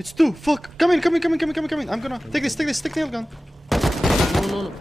It's two. Fuck. Come in, come in, come in, come in, come in, come in. I'm gonna take this, take this, take nail gun. No, no, no.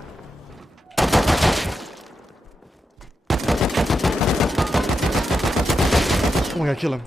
Oh my god, kill him.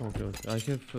Oh God! I have. Uh,